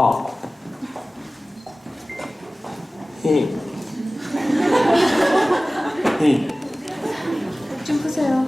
아. 히. 히. 좀 끄세요.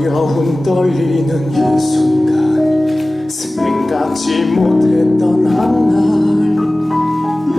두려움 떨리는 이 순간 생각지 못했던 한날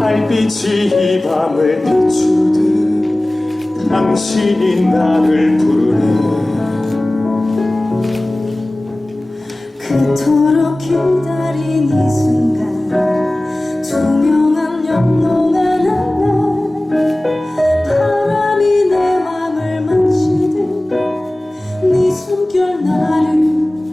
달빛이 이 밤을 비추듯 당신이 나를 부르네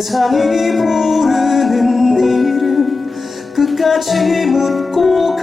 세상이 부르는 이름 끝까지 묻고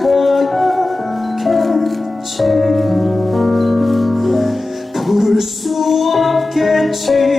가야겠지. 부를 수 없겠지